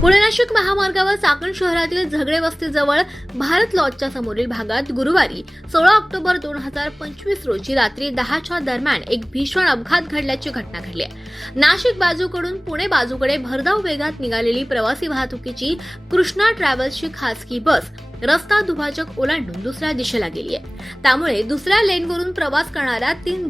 पुणे नाशिक महामार्गावर चाकण शहरातील झगडे वस्तीजवळ भारत लॉजच्या समोरील भागात गुरुवारी सोळा ऑक्टोबर दोन हजार पंचवीस रोजी रात्री दहाच्या दरम्यान एक भीषण अपघात घडल्याची घटना घडली आहे. नाशिक बाजूकडून पुणे बाजूकडे भरधाव वेगात निघालेली प्रवासी वाहतुकीची कृष्णा ट्रॅव्हल्सची खासगी बस रस्ता दुभाजक ओलांडून दुसऱ्या दिशेला गेली आहे. त्यामुळे दुसऱ्या लेनवरून प्रवास करणाऱ्या तीन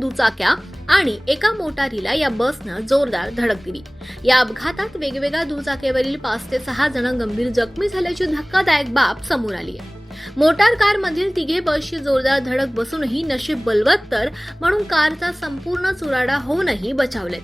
दुचाक्या आणि एका मोटारीला या बसनं जोरदार धडक दिली. या अपघातात वेगवेगळ्या दुचाकीवरील पाच ते सहा जण गंभीर जखमी झाल्याची धक्कादायक बाब समोर आली आहे. मोटार कार मधील तिघे बसची जोरदार धडक बसूनही नशीब बलवत्तर म्हणून कारचा संपूर्ण चुराडा होऊनही बचावले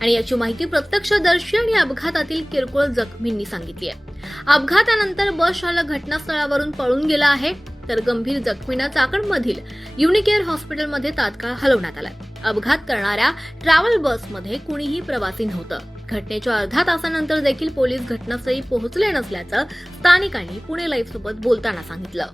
आणि याची माहिती प्रत्यक्षदर्शी आणि अपघातातील किरकोळ जखमींनी सांगितली आहे. अपघातानंतर बस चालक घटनास्थळावरून पळून गेला आहे तर गंभीर जखमींना चाकणमधील युनिकेअर हॉस्पिटलमध्ये तात्काळ हलवण्यात आलाय. अपघात करणाऱ्या ट्रॅव्हल बसमध्ये कुणीही प्रवासी नव्हतं. घटनेच्या अर्धा तासानंतर देखील पोलीस घटनास्थळी पोहोचले नसल्याचं स्थानिकांनी पुणे लाईव्ह सोबत बोलताना सांगितलं.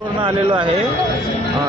पूर्ण आलेलो आहे.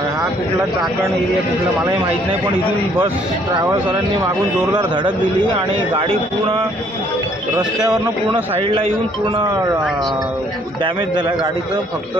हा कुठला चाकण एरिया कुठला मलाही माहीत नाही पण इथून बस ट्रॅव्हल्सरांनी मागून जोरदार धडक दिली आणि गाडी पूर्ण रस्त्यावरनं पूर्ण साईडला येऊन पूर्ण डॅमेज झालं. गाडीचं फक्त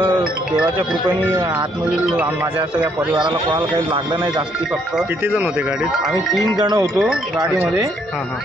देवाच्या कृपेने आतमधील माझ्या सगळ्या परिवाराला कोणाला काही लागलं नाही जास्ती फक्त. किती जण होते गाडीत? आम्ही तीन जण होतो गाडीमध्ये. हां हां.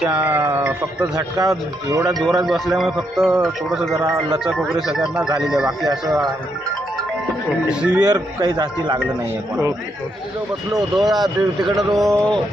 त्या फक्त झटका एवढ्या जोरात बसल्यामुळे फक्त थोडंसं जरा लचक वगैरे सगळ्यांना झालेलं आहे. बाकी असं सिव्हिअर काही जास्ती लागलं नाही आहे ओके. बसलो होतो आ- ति- तिकडं तो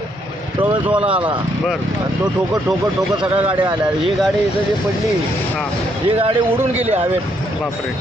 प्रवेशवाला आला. बरं. आणि तो ठोकत ठोकत ठोकत सगळ्या गाड्या आल्या. ही गाडी इथं जी पडली हां. ही गाडी उडून गेली हवेत. बापरे.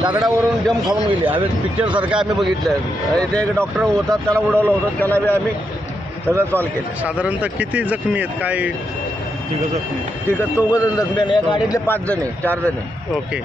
दगडावरून जम खाऊन गेली. हवेत पिक्चर सारखं आम्ही बघितलं. इथे एक डॉक्टर होता त्याला उडवलं होतं त्याला बी आम्ही सगळं सॉल्व केलं. साधारणतः किती जखमी आहेत? काय तिकडं चौघ जण जखमी आणि या गाडीतले पाच जण आहे चार जण आहे ओके.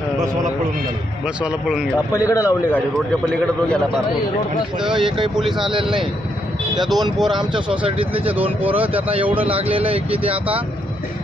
बसवाला पळून गेला. बसवाला पळून गेला. पलीकडे लावली गाडी रोडच्या पलीकडे तो गेला पार. तर एकही पोलीस आलेले नाही. त्या दोन पोरं आमच्या सोसायटीतले जे दोन पोरं. त्यांना एवढं लागलेलं आहे की ते आता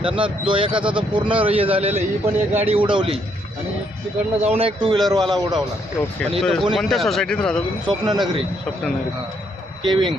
त्यांना दो एकाचा तर पूर्ण हे झालेलं आहे. ही पण एक गाडी उडवली. आणि तिकडनं जाऊन एक टू व्हीलरवाला उडवला. ओके. पण इथं कोणत्या. सोसायटीत राहता तुम्ही? स्वप्ननगरी. स्वप्ननगर. केविंग.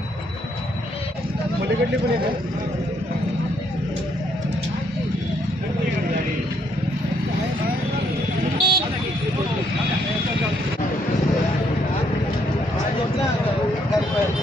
Thank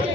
you.